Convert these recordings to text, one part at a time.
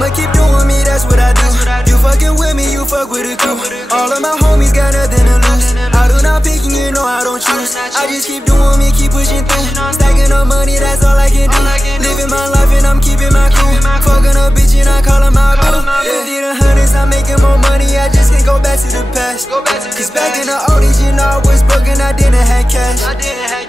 I'ma keep doing me, that's what I do. You fucking with me, you fuck with a crew. All of my homies got nothing to lose. I do not pick and you know I don't choose. I just keep doing me, keep pushing through. Stacking up money, that's all I can do. Living my life and I'm keeping my cool. Fucking a bitch and I call her my boo. Fifty to hundreds, I'm making more money. I just can't go back to the past. Cause back in the oldies, you know I was broken, I didn't have cash. I didn't have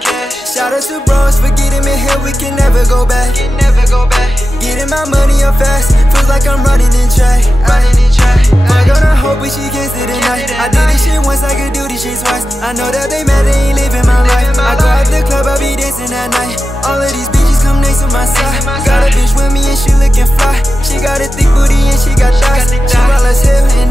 cash. Shout out to bros for getting me here, we can never go back. Can never go back. Getting my money up fast, feels like I'm running in track. Running in track. Fuck on her hope, but she can't sit the night. I did this shit once, I could do this shit twice. I know that they mad, they ain't living my life. I go out the club, I be dancing at night. All of these bitches come next to my side. Got a bitch with me and she looking fly. She got a thick booty and she got thighs. She wild as hell and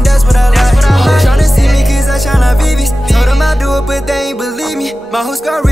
that's what I like. Hoes tryna see me cause I shine VVs. Told them I do it, but they ain't believe me. My hoes got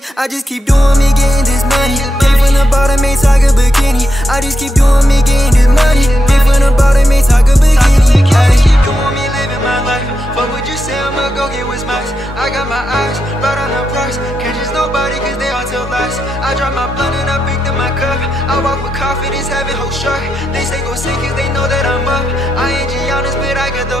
I just keep doing me, getting this money. Came from the bottom, made tiger bikini. I just keep doing me, getting this money. Came from the bottom, made tiger bikini. I keep doing me, living my life. Fuck what you say, I'ma go get what's mine. I got my eyes right on the price. Can't trust nobody cause they all tell lies. I drop my blunt and I picked up my cup. I walk with confidence, having hope struck. They say go sick cause they know that I'm up. I ain't Giannis, but I got the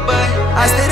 butt. I stay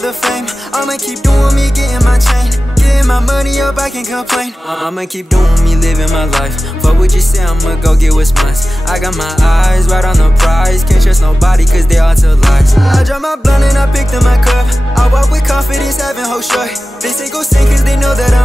the fame. I'ma keep doing me, getting my chain. Getting my money up, I can't complain. I'ma keep doing me, living my life. Fuck what you say, I'ma go get what's mine. I got my eyes right on the prize. Can't trust nobody cause they all tell lies. I drop my blunt and I picked up my cup. I walk with confidence, having hope struck. They say go sing cause they know that I'm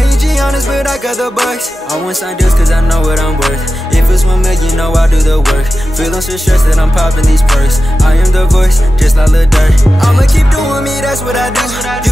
I ain't Giannis, but I got the bucks. I want sign deals cause I know what I'm worth. If it's one million, know I'll do the work. Feeling so stressed that I'm popping these perks. I am the voice, just like Lil Durk. I'ma keep doing me, that's what I do.